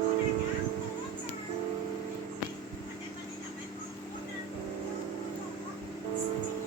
Thank you.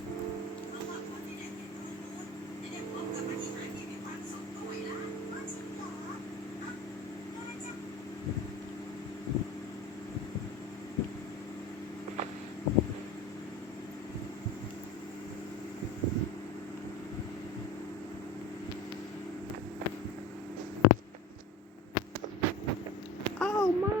ไม่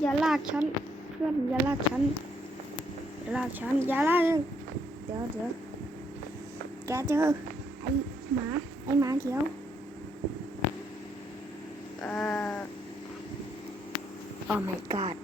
อย่าลากฉัน เพื่อนอย่าลากฉันอย่าลากฉันอย่าลากเดี๋ยวเดี๋ยวแกเจอไอหมาไอหมาเขียวเอ่อ oh my god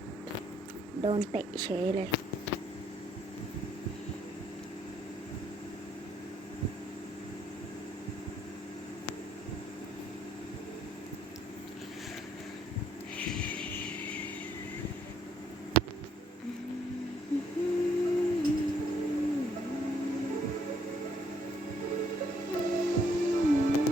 โดนเตะเฉยเลย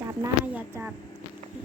จับอย่าจับนะอย่าจับ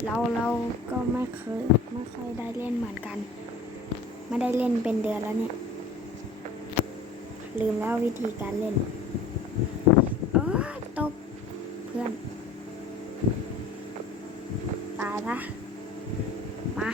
เราเราก็ไม่เคยไม่ค่อยได้เล่นเหมือนกัน ไม่ได้เล่นเป็นเดือนแล้วเนี่ย ลืมแล้ววิธีการเล่นโอ้ตกเพื่อน ตายละมา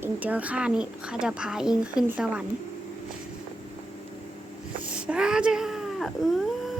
เองเจอข้านี่ข้าจะพาเองขึ้นสวรรค์อาจ้าเออ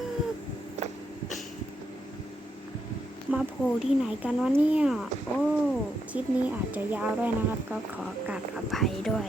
มาโผล่ที่ไหนกันวะเนี่ย โอ้ คลิปนี้อาจจะยาวด้วยนะครับ ก็ขอกราบอภัยด้วย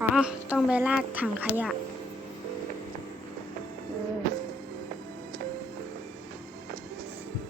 อ๋อ ต้องไปลากถังขยะ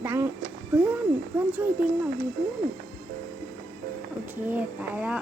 ดังเพื่อนเพื่อนช่วยดึงหน่อยดิเพื่อน โอเค ไปแล้ว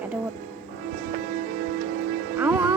กระโดด เอา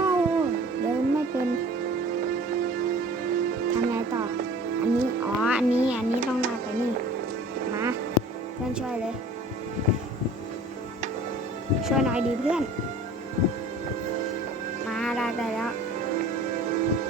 เอาเดินทำไงต่อ อันนี้ อ๋อ อันนี้ อันนี้ต้องลากไปนี่ มา เพื่อนช่วยเลย ช่วยหน่อยดีเพื่อน มาลากได้แล้ว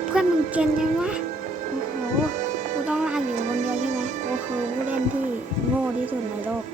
เพื่อนมึงเจนยังวะ โอ้โห กูต้องลากอยู่คนเดียวใช่ไหมโอ้โหผู้เล่นที่โง่ที่สุดในโลก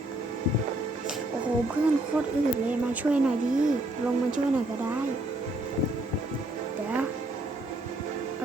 โอ้โห เพื่อนโคตรอึดเลย มาช่วยหน่อยดิ ลงมาช่วยหน่อยก็ได้ เดี๋ยว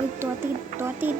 อ้ยตัวติดตัวติด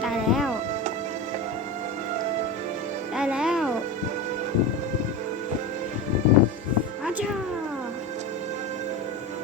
ได้แล้ว ได้แล้วอาจา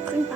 ขึ้นไป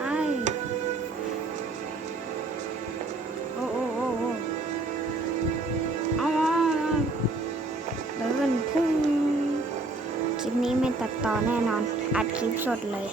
โอ้โอ้โอ้เอาเดินพุ่งคลิปนี้ไม่ตัดต่อแน่นอน อัดคลิปสดเลย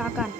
รอก่อน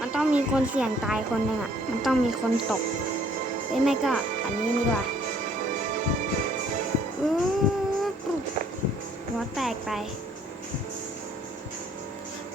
มันต้องมีคนเสี่ยงตายคนหนึ่งอะ มันต้องมีคนตกเอ้ไม่ก็อันนี้ดีกว่าอือหัวแตกไป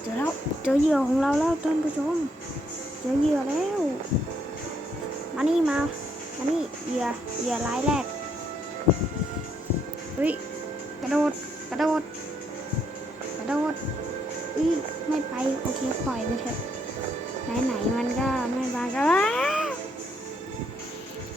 เจอแล้วเจอเหยื่อของเราแล้วท่านผู้ชม เจอเหยื่อแล้ว มานี่มา มานี่เหยื่อเหยื่อรายแรกเฮ้ยกระโดด กระโดด กระโดด อุ้ยไม่ไป โอเค ปล่อยไปเถอะ ไหนไหนมันก็ไม่มาก็อ้า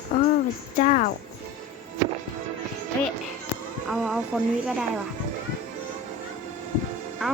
โอ้พระเจ้าเฮ้ยเอาเอาคนนี้ก็ได้ว่ะ เอา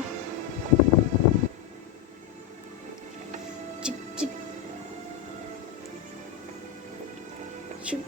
จิบจิบชิบ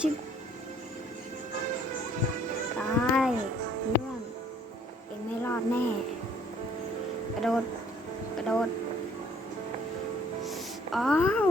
ชิบ อ้าว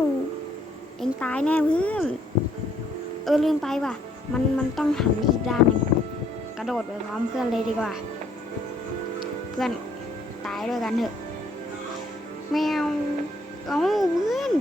เองตายแน่เพื่อน เออลืมไปว่ะ มันมันต้องหันอีกด้านหนึ่งกระโดดไปพร้อมเพื่อนเลยดีกว่า เพื่อนตายด้วยกันเถอะ แมวเอ้าเพื่อน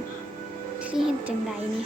ที่เห็นจังใดนี่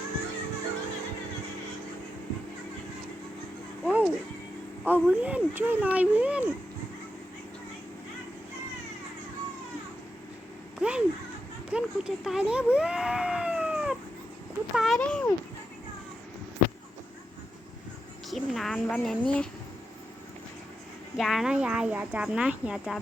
โอ้โอ้เพื่อนช่วยหน่อยเพื่อน เพื่อน เพื่อนกู จะตายแล้วเพื่อนกูตายแล้วคลิปนานวันนี้เนี่ยอย่านะยายอย่าจับนะ อย่าจับ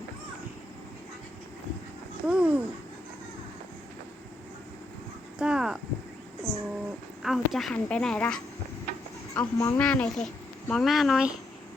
อู้ก็โอ้เอาจะหันไปไหนล่ะ เอามองหน้าหน่อยสิมองหน้าหน่อย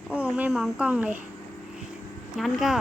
โอ้ ไม่มองกล้องเลย งั้นก็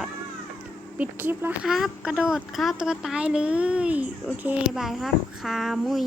ปิดคลิปแล้วครับ กระโดดฆ่าตัวตายเลย โอเค บายครับคามุย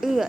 เอือ